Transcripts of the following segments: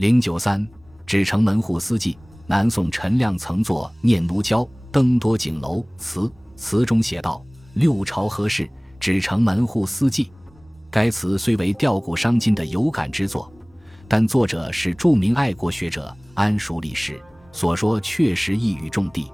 零九三，纸城门户司祭。南宋陈亮曾作《念奴娇·登多景楼词》，词中写道：“六朝何事，纸城门户司祭。”该词虽为吊古伤今的有感之作，但作者是著名爱国学者安熟历史，所说确实一语中的。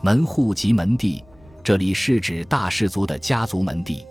门户即门第，这里是指大氏族的家族门第。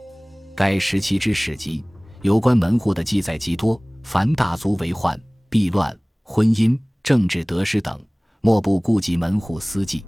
该时期之史籍有关门户的记载极多，凡大族为患、避乱、婚姻、政治得失等。莫不顾及门户私计，《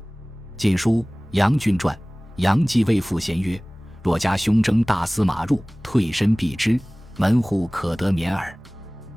晋书·杨俊传》，杨继为父贤曰：“若家兄征大司马入，退身避之，门户可得免耳。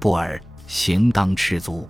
不尔，行当赤足。”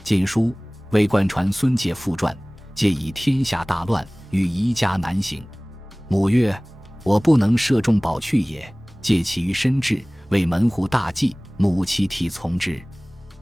《晋书·为贯传孙介父传》，借以天下大乱，欲移家难行。母曰：“我不能射中保去也，借其于身志，为门户大计。母其体从之。”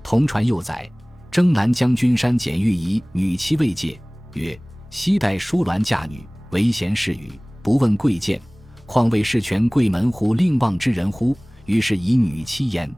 同传又载。征南将军山简欲以女妻未戒，曰：“昔代淑鸾嫁女，唯贤侍语，不问贵贱，况为事权贵门户令望之人乎？”于是以女妻焉。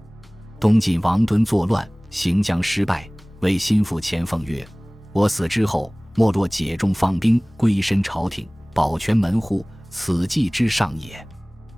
东晋王敦作乱，行将失败，为心腹钱凤曰：“我死之后，莫若解众放兵，归身朝廷，保全门户，此计之上也。”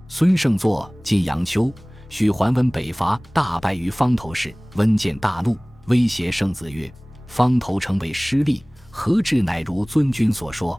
孙胜作《晋阳秋》，许桓温北伐，大败于方头市，温见大怒。威胁圣子曰：“方头城为失利，何至乃如尊君所说？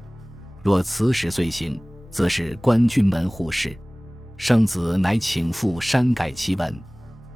若此使遂行，则是官军门户事。”圣子乃请复删改其文。《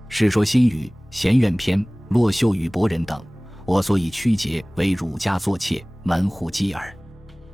世说新语·贤苑篇》：“骆秀与伯仁等，我所以曲节为儒家作妾，门户基耳。”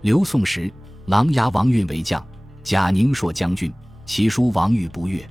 刘宋时，琅琊王运为将，贾宁朔将军，其叔王玉不悦，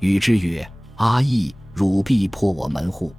与之曰：“阿义，汝必破我门户。”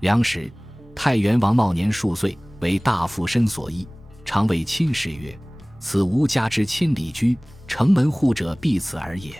梁时，太原王茂年数岁，为大夫申所依，常谓亲事曰：“此吾家之千里居，城门户者必此而也。”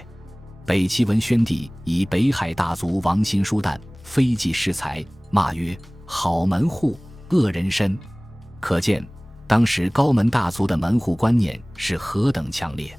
北齐文宣帝以北海大族王辛书旦非济世才，骂曰：“好门户，恶人身。”可见当时高门大族的门户观念是何等强烈。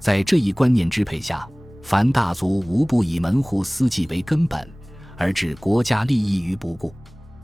在这一观念支配下，凡大族无不以门户司祭为根本。而置国家利益于不顾，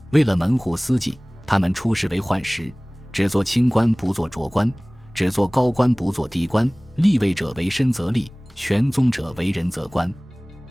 为了门户司祭，他们出仕为宦时，只做清官不做浊官，只做高官不做低官。立位者为身则立，权宗者为人则官。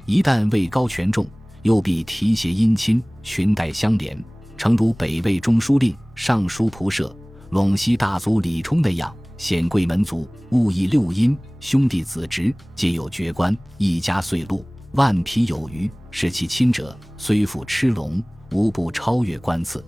一旦位高权重，又必提携姻亲，裙带相连，诚如北魏中书令、尚书仆射、陇西大族李冲那样，显贵门族，物以六姻，兄弟子侄皆有爵官，一家岁禄。万匹有余，是其亲者，虽复吃龙，无不超越官次。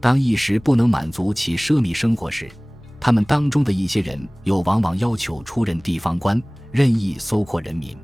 当一时不能满足其奢靡生活时，他们当中的一些人又往往要求出任地方官，任意搜括人民。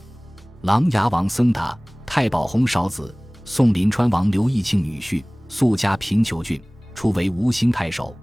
琅琊王僧达，太保洪少子，宋临川王刘义庆女婿，素家贫求郡，初为吴兴太守。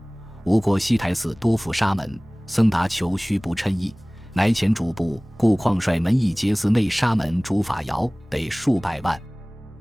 吴国西台寺多府沙门，僧达求须不称意。乃遣主簿顾况率门役劫寺内沙门主法窑，得数百万。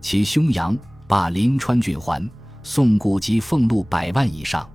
其兄杨罢临川郡还，宋故及俸禄百万以上。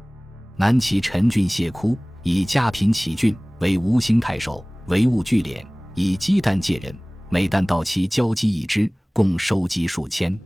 南齐陈俊谢哭，以家贫起郡，为吴兴太守，为务聚敛，以鸡蛋借人，每担到期交鸡一只，共收集数千。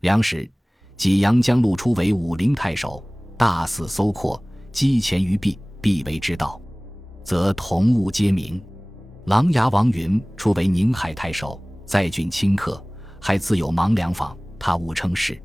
粮食，济阳江路出为武陵太守，大肆搜括，积钱于币，必为之道。则同物皆明。琅琊王云初为宁海太守，在郡清客，还自有芒良坊，他误称是。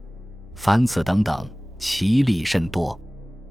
凡此等等，其利甚多。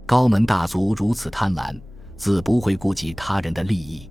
高门大族如此贪婪，自不会顾及他人的利益。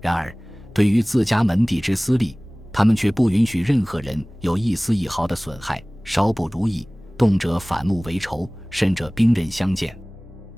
然而，对于自家门第之私利，他们却不允许任何人有一丝一毫的损害。稍不如意，动辄反目为仇，甚者兵刃相见。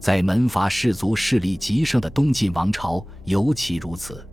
在门阀士族势力极盛的东晋王朝尤其如此。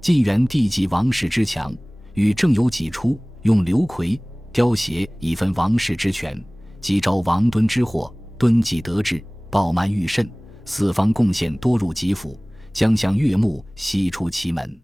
晋元帝即王室之强，与郑有几出，用刘奎雕协以分王室之权，即招王敦之祸。敦既得志，暴慢愈甚，四方贡献多入己府，将相悦目，悉出其门。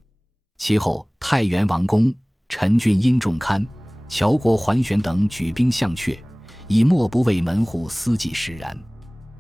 其后太原王公陈俊因重刊，乔国桓玄等举兵相阙，以莫不为门户私祭使然。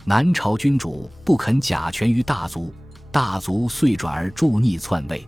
南朝君主不肯假权于大族，大族遂转而助逆篡位。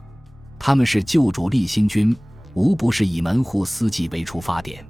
他们是旧主立新君，无不是以门户私祭为出发点。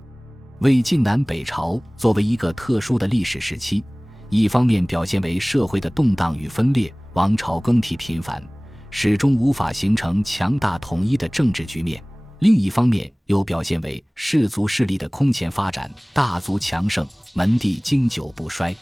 魏晋南北朝作为一个特殊的历史时期，一方面表现为社会的动荡与分裂，王朝更替频繁，始终无法形成强大统一的政治局面；另一方面又表现为氏族势力的空前发展，大族强盛，门第经久不衰。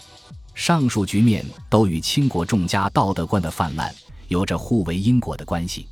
上述局面都与倾国众家道德观的泛滥有着互为因果的关系。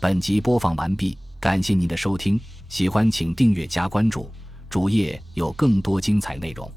本集播放完毕，感谢您的收听，喜欢请订阅加关注，主页有更多精彩内容。